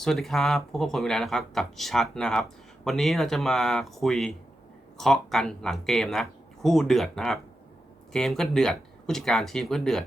สวัสดีครับพวกบผมอีกแล้วนะครับกับชัดนะครับ วันนี้เราจะมาคุยเคาะกันหลังเกมนะคู่เดือดนะครับ เกมก็เดือด ผู้จัดการทีมก็เดือด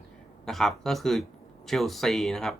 นะครับ ก็คือเชลซีนะครับ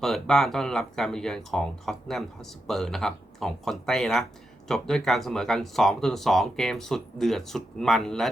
เปิดบ้านต้อนรับการมาเยือนของท็อตแนมฮอตสเปอร์นะครับของคอนเต้นะ จบด้วยการเสมอกัน2ประตูต่อ2เกมสุดเดือดสุดมันและ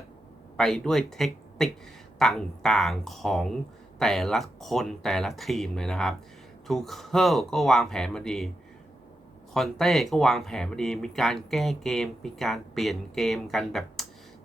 ไปด้วยเทคนิคต่างๆของแต่ละคนแต่ละทีมเลยนะครับ ทูเคิลก็วางแผนมาดี คอนเต้ก็วางแผนมาดี มีการแก้เกม มีการเปลี่ยนเกมกันแบบ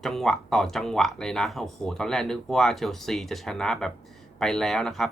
จังหวะต่อจังหวะเลยนะ โอ้โห ตอนแรกนึกว่าเชลซีจะชนะแบบไปแล้วนะครับ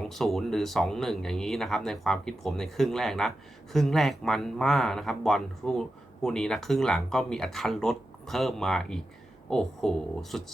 2-0 หรือ 2-1 อย่างนี้นะครับ ในความคิดผมในครึ่งแรกนะ ครึ่งแรกมันมากนะครับ บอลคู่คู่นี้นะ ครึ่งหลังก็มีอัตรรถเพิ่มมาอีก โอ้โห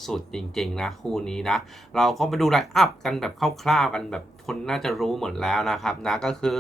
สุดๆ จริงๆ นะ คู่นี้นะ เราก็ไปดูไลน์อัพกันแบบคร่าวๆ กันแบบคนน่าจะรู้หมดแล้วนะครับนะก็คือ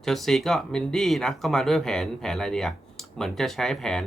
เชลซีก็มินดี้นะ ก็มาด้วยแผนแผนอะไรเดียเหมือนจะใช้แผน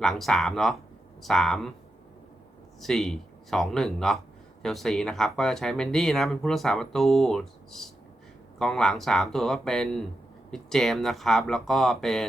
หลัง 3 เนาะ3 4 2 1เนาะเชลซีนะครับ ก็จะใช้เมนดี้นะ เป็นผู้รักษาประตู กองหลัง 3 ตัวก็เป็นวิเจมนะครับ แล้วก็เป็น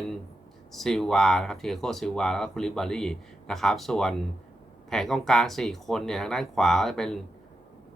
ซิลวานะครับเทียโกซิลวาแล้วก็คุลิบารีนะครับ ส่วน แผงกองกลาง 4 คนเนี่ยทางด้านขวาจะเป็น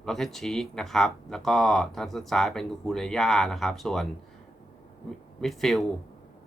โรเทชีกนะครับ แล้วก็ทางด้านซ้ายเป็นกูคูเรย่านะครับ ส่วนมิดฟิล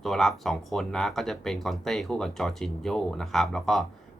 ตัวรับ 2 คนนะ ก็จะเป็นกอนเต้คู่กับจอร์จินโยนะครับ แล้วก็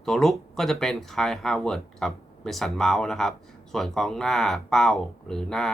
ตัวลุกก็จะเป็นคายฮาวเวิร์ดกับเมสันเมาส์นะครับ ส่วนกองหน้าเป้าหรือหน้า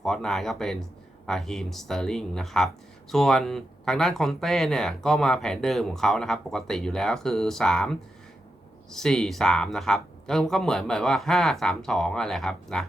ฟอร์ตไนก็เป็นอาฮีมสเตอร์ลิงนะครับ ส่วนทางด้านคอนเต้เนี่ย ก็มาแผนเดิมของเขานะครับ ปกติอยู่แล้วคือ 3 4 3นะครับแล้วก็เหมือนแบบว่า5 3 2อะไรครับนะ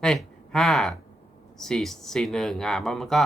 เฮ้ยห้าสี่สี่หนึ่งอะมันมันก็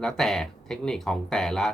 แล้วแต่เทคนิคของแต่ละ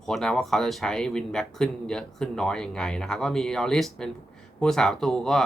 โค้ชนะว่าเขาจะใช้วินแบ็กขึ้นเยอะขึ้นน้อยยังไงนะครับ ก็มีออลิสเป็นผู้สาวตูก็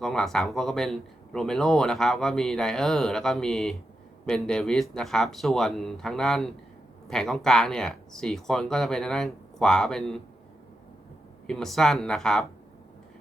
กองหลังสามก็ก็เป็นโรเมโรนะครับ ก็มีไดเออร์แล้วก็มีเบนเดวิสนะครับ ส่วนทางด้านแผงกองกลางเนี่ยสี่คนก็จะเป็นทางด้านขวาเป็น ฮิมสันนะครับ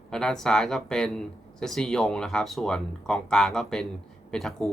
ทางด้านซ้ายก็เป็นเซซิยงนะครับ ส่วนกองกลางก็เป็นเบทาคู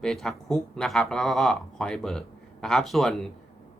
เบทาคุกนะครับ แล้วก็ฮอยเบิร์กนะครับ ส่วน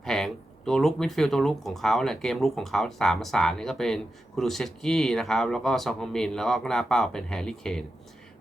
แผงตัวลุกมิดฟิลด์ตัวลุกของเขาเนี่ยเกมลุกของเขาสามประสานเนี่ยก็เป็นคูรูเชสกี้นะครับ แล้วก็ซองฮมิน แล้วก็หน้าเป้าเป็นแฮร์รี่เคน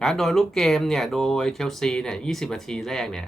นะโดยรูปเกมเนี่ย โดยเชลซีเนี่ย20นาทีแรกเนี่ย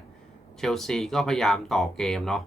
เชลซีก็พยายามต่อเกมเนาะ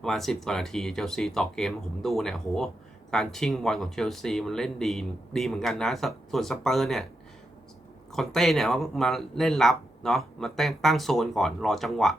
ประมาณ10กว่านาที เชลซีต่อเกมผมดูเนี่ยโห การชิงบอลของเชลซีมันเล่นดีดีเหมือนกันนะ ส่วนสเปอร์เนี่ยคอนเต้เนี่ยมาเล่นรับเนาะมาตั้งตั้งโซนก่อนรอจังหวะ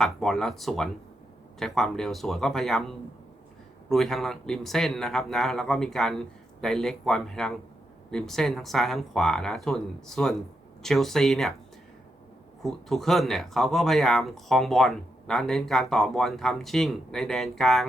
ตัดบอลแล้วสวน ใช้ความเร็วสวนก็พยายามลุยทางริมเส้นนะครับนะแล้วก็มีการไดเล็กบอลทางริมเส้นทั้งซ้ายทั้งขวานะส่วนส่วนเชลซีเนี่ยทูเคิลเนี่ยเขาก็พยายามคลองบอลนะเน้นการต่อบอลทำชิ่งในแดนกลาง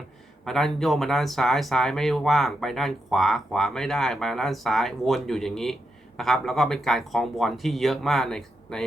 มาด้านโยกมาด้านซ้ายซ้ายไม่ว่าง ไปด้านขวาขวาไม่ได้ มาด้านซ้ายวนอยู่อย่างนี้นะครับแล้วก็เป็นการคลองบอลที่เยอะมากในใน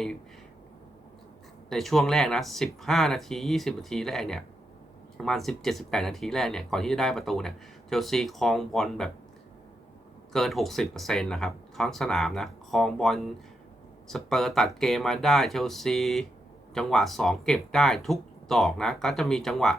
ในช่วงแรกนะ 15 นาที 20 นาทีแรกเนี่ยประมาณ 17-18 นาทีแรกเนี่ยก่อนที่จะได้ประตูเนี่ยเชลซีคลองบอลแบบเกิน 60%นะครับทั้งสนามนะคลองบอลสเปอร์ตัดเกมมาได้เชลซีจังหวะ 2 เก็บได้ทุกดอกนะก็จะมีจังหวะ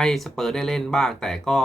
ให้สเปอร์ได้เล่นบ้าง แต่ก็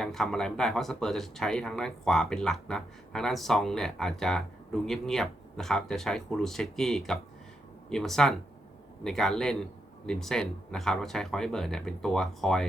ยังทำอะไรไม่ได้ เพราะสเปอร์จะใช้ทางด้านขวาเป็นหลักนะ ทางด้านซองเนี่ยอาจจะดูเงียบๆนะครับ จะใช้คูรูเชกกี้กับอิมสันในการเล่นริมเส้นนะครับแล้วใช้คอยเบิร์ดเนี่ยเป็นตัวคอย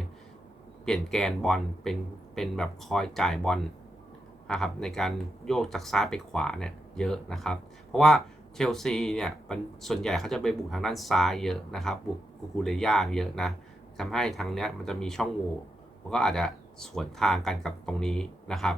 เปลี่ยนแกนบอลเป็นเป็นแบบคอยจ่ายบอลนะครับในการโยกจากซ้ายไปขวาเนี่ยเยอะนะครับ เพราะว่าเชลซีเนี่ยมันส่วนใหญ่เขาจะไปบุกทางด้านซ้ายเยอะนะครับ บุกกูกูเรย่าเยอะนะ ทำให้ทางเนี้ยมันจะมีช่องโหว่มันก็อาจจะสวนทางกันกับตรงนี้นะครับ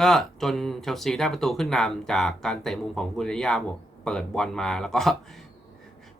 ก็จนเชลซีได้ประตูขึ้นนำจากการเตะมุมของกูเรยาบวกเปิดบอลมาแล้วก็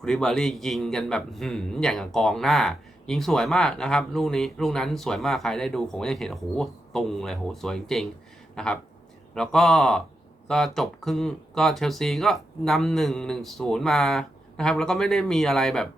คริบารี่ยิงกันแบบหืมอย่างกับกองหน้า ยิงสวยมากนะครับ ลูกนี้ลูกนั้นสวยมากใครได้ดูผมยังเห็นโอ้โหตรงเลยโหสวยจริงๆนะครับ แล้วก็ก็จบครึ่งก็เชลซีก็นำหนึ่งหนึ่งศูนย์มานะครับ แล้วก็ไม่ได้มีอะไรแบบ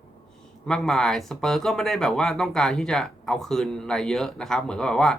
มากมายสเปอร์ก็ไม่ได้แบบว่าต้องการที่จะเอาคืนอะไรเยอะนะครับ เหมือนกับแบบว่า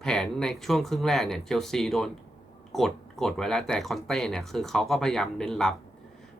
แผนในช่วงครึ่งแรกเนี่ยเชลซีโดนกดกดไว้แล้วแต่คอนเต้เนี่ยคือเขาก็พยายามเน้นรับ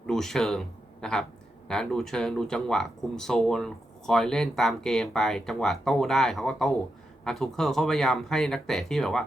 ดูเชิงนะครับนะดูเชิงดูจังหวะคุมโซน คอยเล่นตามเกมไปจังหวะโต้ได้เขาก็โต้อาทูเคิลเขาพยายามให้นักเตะที่แบบว่า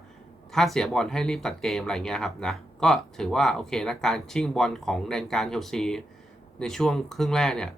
ถ้าเสียบอลให้รีบตัดเกมอะไรเงี้ยครับนะก็ถือว่าโอเคและการชิงบอลของแดนการเชลซีในช่วงครึ่งแรกเนี่ย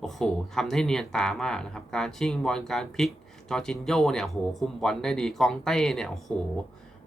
โอ้โหทำได้เนียนตามากนะครับ การชิงบอลการพลิกจอจินโยเนี่ยโอ้โหคุมบอลได้ดีกองเต้เนี่ยโอ้โห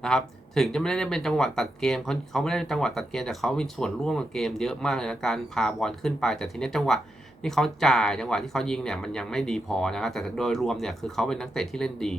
นะครับถึงจะไม่ได้เป็นจังหวะตัดเกมเขาเขาไม่ได้จังหวะตัดเกมแต่เขามีส่วนร่วมกับเกมเยอะมากเลยนะการพาบอลขึ้นไป แต่ทีนี้จังหวะที่เขาจ่ายจังหวะที่เขายิงเนี่ยมันยังไม่ดีพอนะครับแต่โดยรวมเนี่ยคือเขาเป็นนักเตะที่เล่นดี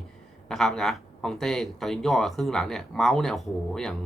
นะครับนะคองเต้จอจินโยครึ่งหลังเนี่ยเมาส์เนี่ยโอ้โหอย่าง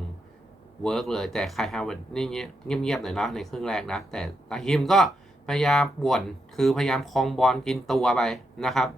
เวิร์กเลยแต่ไคลฮาวเวิร์ดนี่เงียบๆหน่อยนะในครึ่งแรกนะแต่ตาฮิมก็ พยายามบ่วนคือพยายามคลองบอลกินตัวไปนะครับ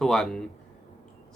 ส่วน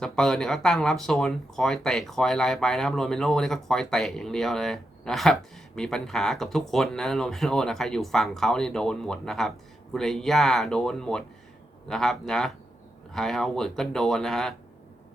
สเปอร์เนี่ยก็ตั้งรับโซนคอยเตะคอยไล่ไปนะครับโรเมโรนี่ก็คอยเตะอย่างเดียวเลยนะครับ มีปัญหากับทุกคนนะโรเมโรนะครับอยู่ฝั่งเขานี่โดนหมดนะครับกุเลย่าโดนหมดนะครับนะไฮฮาวเวิร์ดก็โดนนะฮะ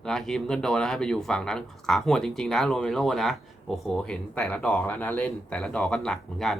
ลาฮิมก็โดนนะฮะไปอยู่ฝั่งนั้นขาหัวจริงๆนะโรเมโรนะโอ้โห เห็นแต่ละดอกแล้วนะเล่นแต่ละดอกก็หนักเหมือนกัน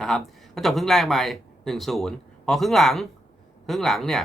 นะครับก็จบครึ่งแรกไป หนึ่งศูนย์พอครึ่งหลัง ครึ่งหลังเนี่ย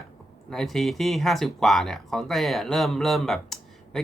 ในทีที่ห้าสิบกว่าเนี่ยคอนเต้เริ่มเริ่มแบบเฮ้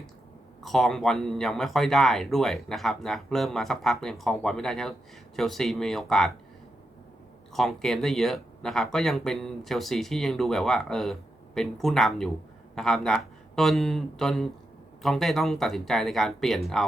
คลองบอลยังไม่ค่อยได้ด้วยนะครับนะเริ่มมาสักพักเนี่ยคลองบอลไม่ได้เชลซีมีโอกาสคลองเกมได้เยอะนะครับ ก็ยังเป็นเชลซีที่ยังดูแบบว่าเออเป็นผู้นำอยู่นะครับนะจนจนคองเต้ต้องตัดสินใจในการเปลี่ยนเอา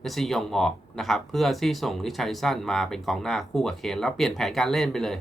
เมสซี่ยองออกนะครับ เพื่อที่ส่งริชาริสันมาเป็นกองหน้าคู่กับเคนแล้วเปลี่ยนแผนการเล่นไปเลย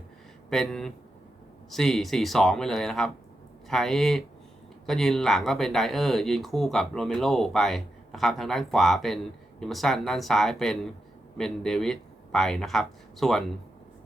เป็น 4 4 2 ไปเลยนะครับ ใช้ก็ยืนหลังก็เป็นไดเออร์ยืนคู่กับโรเมโรไปนะครับ ทางด้านขวาเป็นยิมสันด้านซ้ายเป็นเบนเดวิดไปนะครับ ส่วน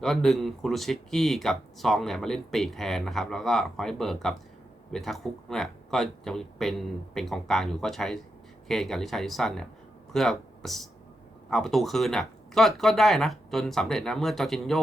ก็ดึงคูรูชิกกี้กับซองเนี่ยมาเล่นปีกแทนนะครับ แล้วก็คอยเบิร์กกับเบทาคุกเนี่ยก็จะเป็นเป็นกองกลางอยู่ก็ใช้เคนกับริชาริสันเนี่ยเพื่อเอาประตูคืนอะก็ก็ได้นะ จนสำเร็จนะ เมื่อจอร์จินโย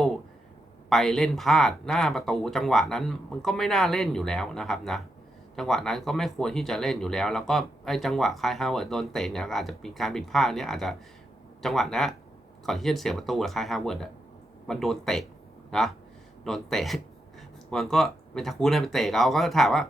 ไปเล่นพลาดหน้าประตูจังหวะนั้นมันก็ไม่น่าเล่นอยู่แล้วนะครับนะจังหวะนั้นก็ไม่ควรที่จะเล่นอยู่แล้ว แล้วก็ไอ้จังหวะคายฮาวเวิร์ดโดนเตะเนี่ยอาจจะมีการผิดพลาดเนี่ยอาจจะจังหวะนะก่อนที่จะเสียประตูคายฮาวเวิร์ดอะมันโดนเตะนะโดนเตะมันก็เป็นทักคูนไปเตะเราก็ถามว่า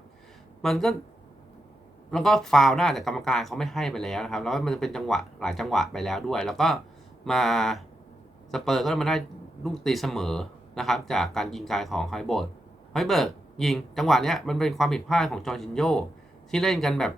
มันก็แล้วก็ฟาวได้าแต่กรรมการเขาไม่ให้ไปแล้วนะครับ แล้วมันเป็นจังหวะหลายจังหวะไปแล้วด้วย แล้วก็มาสเปอร์ก็มาได้ลูกตีเสมอ นะครับจากการยิงไกลของไฮโบร์ดไฮเบิร์กยิงจังหวะเนี้ยมันเป็นความผิดพลาดของจอร์จินโยที่เล่นกันแบบ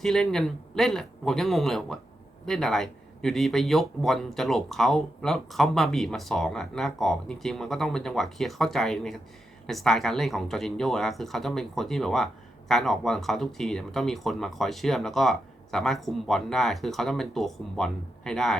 ที่เล่นกันเล่นผมยังงงเลยว่าเล่นอะไร อยู่ดีไปยกบอลจะหลบเขาแล้วเขามาบีบมาสองอะหน้ากรอบจริง ๆ มันก็ต้องเป็นจังหวะเคลียร์เข้าใจในในสไตล์การเล่นของจอร์จินโยนะคือเขาต้องเป็นคนที่แบบว่าการออกบอลของเขาทุกทีเนี่ยมันต้องมีคนมาคอยเชื่อม แล้วก็สามารถคุมบอลได้ คือเขาต้องเป็นตัวคุมบอลให้ได้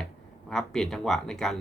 นะครับเปลี่ยนจังหวะในการ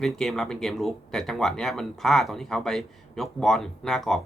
เล่นเกมรับเป็นเกมลุกแต่จังหวะเนี้ยมันพลาดตอนที่เขาไปยกบอลหน้ากรอบ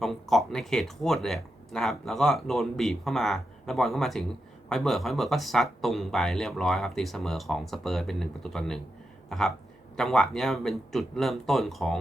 ตรงเกาะในเขตโทษเลยนะครับ แล้วก็โดนบีบเข้ามา แล้วบอลก็มาถึงฮอยเบิร์กฮอยเบิร์กก็ซัดตรงไปเรียบร้อยครับตีเสมอของสเปอร์เป็นหนึ่งประตูต่อหนึ่งนะครับ จังหวะเนี้ยมันเป็นจุดเริ่มต้นของ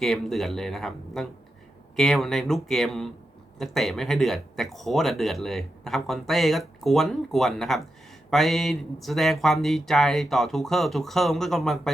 เกมเดือดเลยนะครับตั้งเกมในรูปเกมนักเตะไม่ค่อยเดือด แต่โค้ดเดือดเลยนะครับคอนเต้ก็กวนกวนนะครับ ไปแสดงความดีใจต่อทูเคิลทูเคิลก็กำลังไป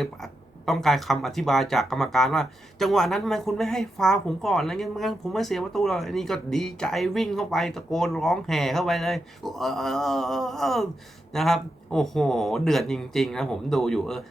ต้องการคำอธิบายจากกรรมการว่า จังหวะนั้นทำไมคุณไม่ให้ฟาวผมก่อนอะไรเงี้ยมันผมไม่เสียประตูหรอกอันนี้ก็ดีใจวิ่งเข้าไปตะโกนร้องแห่เข้าไปเลยนะครับ โอ้โห เดือดจริง ๆ นะผมดูอยู่เออ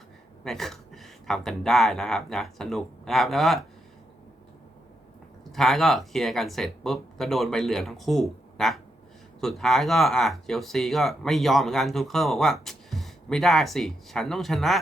ทำกันได้นะครับนะสนุกนะครับแล้วก็ท้ายก็เคลียร์กันเสร็จปุ๊บก็โดนใบเหลืองทั้งคู่นะ สุดท้ายก็อะเชลซีก็ไม่ยอมเหมือนกันทูเคิลบอกว่า ไม่ได้สิ ฉันต้องชนะ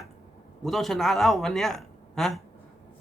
กูต้องชนะแล้ววันเนี้ยฮะ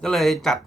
ก็เลยจัด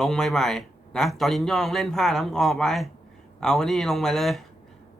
ลงใหม่ๆนะจอยินย่องเล่นพลาดแล้วมึงออกไป เอาอันนี้ลงไปเลย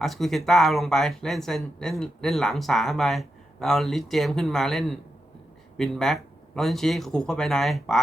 อัสคูเคต้าลงไปเล่นเซนเล่นเล่นหลังสาไปแล้วลิเจมขึ้นมาเล่นวินแบ็กลอนชีขู่เข้าไปในไป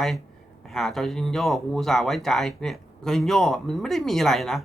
หาจอร์จินโยกูสาไว้ใจเนี่ยจอร์จินโยมันไม่ได้มีอะไรนะ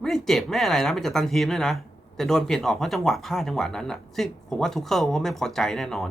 ไม่ได้เจ็บไม่อะไรนะเป็นกัปตันทีมด้วยนะ แต่โดนเปลี่ยนออกเพราะจังหวะพลาดจังหวะนั้นอะ ซึ่งผมว่าทุกเคิลเขาไม่พอใจแน่นอน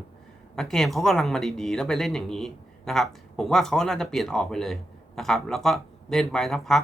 นักเกมเขากำลังมาดีๆ แล้วไปเล่นอย่างนี้นะครับ ผมว่าเขาน่าจะเปลี่ยนออกไปเลยนะครับ แล้วก็เล่นไปทักพัก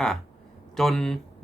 อะจน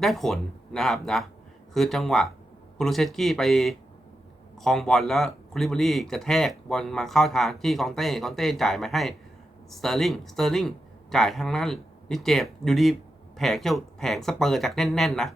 ได้ผลนะครับนะคือจังหวะคูรูเชสกี้ไปคลองบอลแล้วคูลิบรี่กระแทกบอลมาเข้าทางที่กองเต้กองเต้จ่ายมาให้สเตอร์ลิงสเตอร์ลิงจ่ายทางนั้นลิเจบอยู่ดีแผงเจ้าแผงสเปอร์จากแน่นๆนะ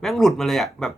แม่งหลุดมาเลยอะแบบ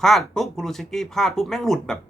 พลาดปุ๊บกูรูชิกี้พลาดปุ๊บแม่งหลุดแบบ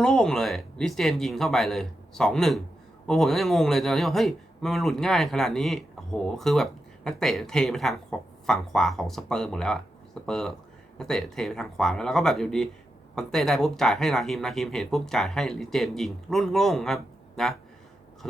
โล่งๆเลยลิสเจนยิงเข้าไปเลยสองหนึ่งโอ้ผมยังงงเลยตอนที่ว่าเฮ้ยมันมันหลุดง่ายขนาดนี้โอ้โหคือแบบนักเตะเทไปทางฝั่งขวาของสเปอร์หมดแล้วอะสเปอร์นักเตะเทไปทางขวาแล้วแล้วก็แบบอยู่ดีคอนเต้ได้ปุ๊บจ่ายให้ราฮิมราฮิมเห็นปุ๊บจ่ายให้ลิเจนยิงรุ่นโล่งครับนะ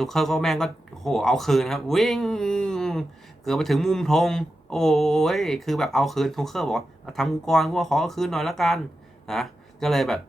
ทุกเคอร์ก็แม่งก็โอ้โหเอาคืนครับ วิ่งเกือบไปถึงมุมธงโอ้ยคือแบบเอาคืนทูเคอร์บอกทำกูกรกูขอคืนหน่อยละกันนะก็เลยแบบ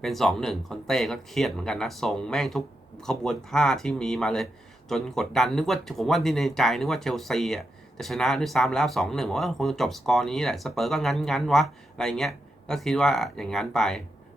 เป็นสองหนึ่งคอนเต้ก็เครียดเหมือนกันนะส่งแม่งทุกขบวนท่าที่มีมาเลย จนกดดันนึกว่าผมว่าที่ในใจนึกว่าเชลซีอะจะชนะด้วยซ้ำแล้วสองหนึ่งว่าคงจะจบสกอร์นี้แหละสเปอร์ก็งั้นงั้นวะอะไรเงี้ยก็คิดว่าอย่างนั้นไป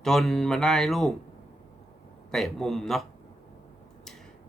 จนมาได้ลูกเตะมุมเนาะ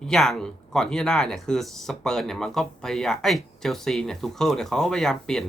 อีกอย่างก่อนที่จะได้เนี่ยคือสเปอร์เนี่ยมันก็พยายามเอ้ยเชลซีเนี่ยทูเคิลเนี่ยเขาก็พยายามเปลี่ยน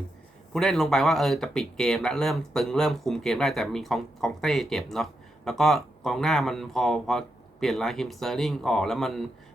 ผู้เล่นลงไปว่าเออจะปิดเกมแล้วเริ่มตึงเริ่มคุมเกมได้แต่มีคองกองเต้เจ็บเนาะ แล้วก็กองหน้ามันพอพอเปลี่ยนลาฮิมสเตอร์ลิงออกแล้วมัน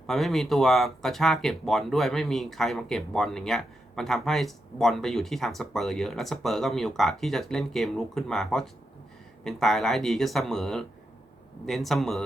มันไม่มีตัวกระชากเก็บบอลด้วย ไม่มีใครมาเก็บบอลอย่างเงี้ยมันทำให้บอลไปอยู่ที่ทางสเปอร์เยอะ แล้วสเปอร์ก็มีโอกาสที่จะเล่นเกมลุกขึ้นมา เพราะเป็นตายร้ายดีก็เสมอ เน้นเสมอ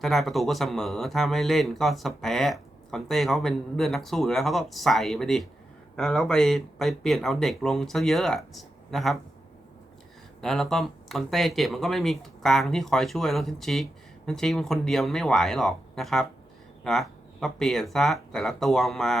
ถ้าได้ประตูก็เสมอ ถ้าไม่เล่นก็สแพ้คอนเต้เขาเป็นเลื่อดนักสู้อยู่แล้วเขาก็ใส่ไปดิ แล้วไปไปเปลี่ยนเอาเด็กลงซะเยอะนะครับ นะแล้วก็คอนเต้เจ็บมันก็ไม่มีกลางที่คอยช่วยแล้วทินชิกทินชิกมันคนเดียวมันไม่ไหวหรอกนะครับนะก็เปลี่ยนซะแต่ละตัวมา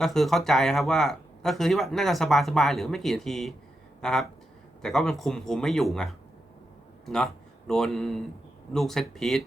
ก็คือเข้าใจครับว่าก็คือที่ว่าน่าจะสบายสบายๆหรือไม่กี่นาทีนะครับ แต่ก็มันคุมคุมไม่อยู่ไงเนาะโดนลูกเซตพีท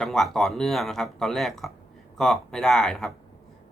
จังหวะต่อเนื่องนะครับ ตอนแรกก็ไม่ได้นะครับ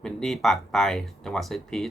เมนดี้ปัดไปจังหวะเซตพีท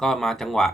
ก็มาจังหวะ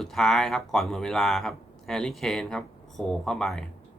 สุดท้ายครับก่อนหมดเวลาครับแฮร์รี่เคนครับโผล่เข้าไป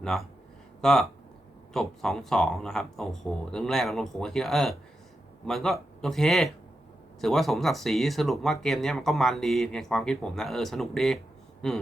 เนาะก็จบสองสองนะครับ โอ้โหเริ่มแรกเราผมก็คิดว่าเออ มันก็โอเค ถือว่าสมศักดิ์ศรีสรุปว่าเกมนี้มันก็มันดีในความคิดผมนะเออสนุกดี อืม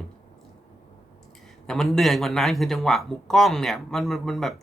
แต่มันเดือดกว่านั้นคือจังหวะมุกกล้องเนี่ย มันมันมันแบบ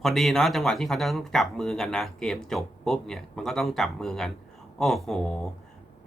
พอดีเนาะจังหวะที่เขาจะต้องจับมือกันนะเกมจบปุ๊บเนี่ย มันก็ต้องจับมือกัน โอ้โห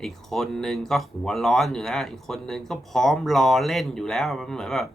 อีกคนนึงก็หัวร้อนอยู่นะอีกคนนึงก็พร้อมรอเล่นอยู่แล้วมันเหมือนแบบ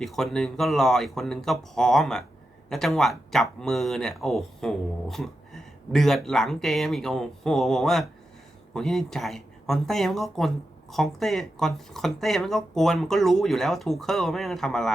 อีกคนนึงก็รออีกคนนึงก็พร้อมอะ แล้วจังหวะจับมือเนี่ย โอ้โห เดือดหลังเกมอีกโอ้โหผมว่าผมที่ในใจคอนเต้มันก็กวนคอนเต้คอนคอนเต้มันก็กวนมันก็รู้อยู่แล้วว่าทูเคิลแม่งทำอะไร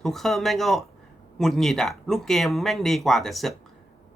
ทูเคิลแม่งก็หงุดหงิดอะ ลูกเกมแม่งดีกว่าแต่เสือก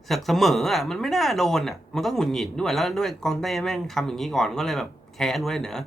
เสือกเสมออะมันไม่น่าโดนอะ มันก็หงุดหงิดด้วยแล้วด้วยกองเต้แม่งทำอย่างนี้ก่อนมันก็เลยแบบแค้นไว้เนอะ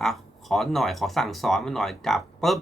อะขอหน่อยขอสั่งสอนมันหน่อยจับปุ๊บ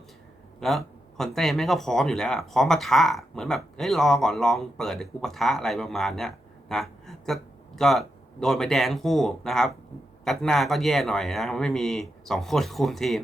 แล้วคอนเต้แม่งก็พร้อมอยู่แล้วพร้อมปะทะเหมือนแบบเฮ้ยรอก่อนลองเปิดเดี๋ยวกูปะทะอะไรประมาณเนี้ยนะก็ก็โดนไปแดงคู่นะครับกัดหน้าก็แย่หน่อยนะไม่มีสองคนคุมทีม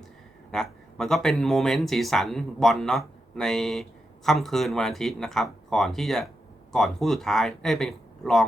นะมันก็เป็นโมเมนต์สีสันบอลเนาะในค่ำคืนวันอาทิตย์นะครับ ก่อนที่จะ ก่อนคู่สุดท้ายเอ้ยเป็นรอง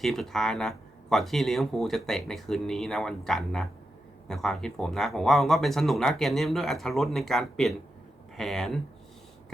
ทีมสุดท้ายนะ ก่อนที่ลิเวอร์พูลจะเตะในคืนนี้นะวันจันทร์นะในความคิดผมนะ ผมว่ามันก็เป็นสนุกนะเกมนี้ด้วยอัธรสในการเปลี่ยนแผน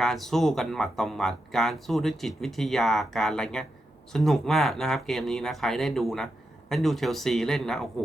การสู้กันหมัดต่อหมัด การสู้ด้วยจิตวิทยาการอะไรเงี้ยสนุกมากนะครับ เกมนี้นะใครได้ดูนะได้ดูเชลซีเล่นนะโอ้โห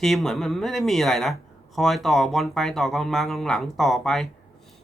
ทีมเหมือนมันไม่ได้มีอะไรนะ คอยต่อบอลไปต่อบอลมากองหลังต่อไป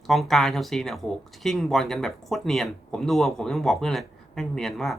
กองกลางเชลซีเนี่ยโหชิ่งบอลกันแบบโคตรเนียน ผมดูผมต้องบอกเพื่อนเลยแม่งเนียนมาก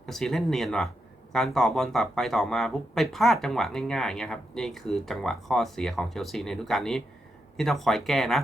เชลซีเล่นเนียนว่ะ การต่อบอลต่อไปต่อมาปุ๊บไปพลาดจังหวะง่ายๆเงี้ยครับนี่คือจังหวะข้อเสียของเชลซีในฤดูกาลนี้ ที่ต้องคอยแก้นะ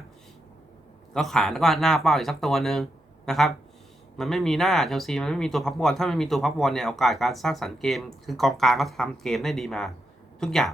ก็ขาแล้วก็หน้าเป้าอีกสักตัวหนึ่งนะครับ มันไม่มีหน้าเชลซีมันไม่มีตัวพับบอลถ้าไม่มีตัวพับบอลเนี่ยโอกาสการสร้างสรรค์เกม คือกองกลางก็ทำเกมได้ดีมา ทุกอย่าง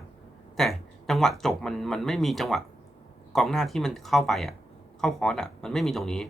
แต่จังหวะจบมันมันไม่มีจังหวะกองหน้าที่มันเข้าไปอะ เข้าคอร์สอะมันไม่มีตรงนี้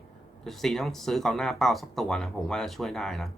ซีต้องซื้อกองหน้าเป้าสักตัวนะผมว่าจะช่วยได้นะ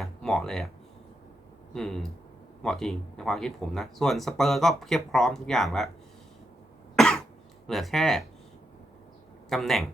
นะเหมาะเลยอะอืม เหมาะจริงในความคิดผมนะส่วนสเปอร์ก็เพียบพร้อมทุกอย่างแล้วเหลือแค่ตำแหน่ง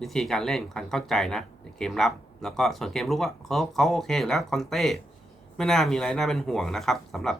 วิธีการเล่นการเข้าใจนะเกมรับ แล้วก็ส่วนเกมลุกว่าเขาเขาโอเคอยู่แล้วคอนเต้ไม่น่ามีอะไรน่าเป็นห่วงนะครับสำหรับ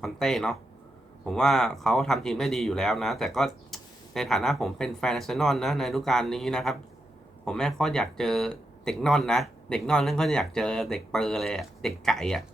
คอนเต้เนาะผมว่าเขาทำทีมได้ดีอยู่แล้วนะ แต่ก็ ในฐานะผมเป็นแฟนอาร์เซนอลนะในฤดูกาลนี้นะครับ ผมแม่เขาอยากเจอเด็กนอนนะ เด็กนอนนั่นก็อยากเจอเด็กเปอร์เลยเด็กไก่อะ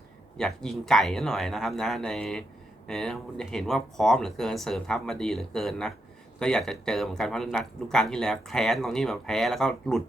อยากยิงไก่หน่อยนะครับนะในเห็นว่าพร้อมเหลือเกินเสริมทัพมาดีเหลือเกินนะก็อยากจะเจอเหมือนกันเพราะนัดฤดูกาลที่แล้วแคลนตรงนี้มาแพ้แล้วก็หลุด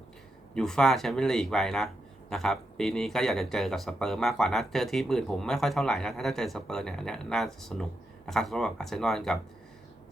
ยูฟ่าแชมเปี้ยนลีกไปนะนะครับปีนี้ก็อยากจะเจอกับสเปอร์มากกว่านะเจอทีมอื่นผมไม่ค่อยเท่าไหร่นะถ้าเจอสเปอร์เนี่ยอันเนี้ยน่าจะสนุกนะครับสำหรับอาร์เซนอลกับ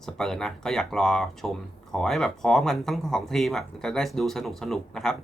สเปอร์นะก็อยากรอชมขอให้แบบพร้อมกันทั้งสองทีมอะจะได้ดูสนุกสนุกนะครับ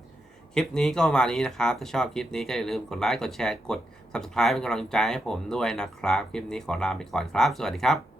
คลิปนี้ก็ประมาณนี้นะครับ ถ้าชอบคลิปนี้ก็อย่าลืมกดไลค์กดแชร์กด subscribe เป็นกำลังใจให้ผมด้วยนะครับ คลิปนี้ขอลาไปก่อนครับ สวัสดีครับ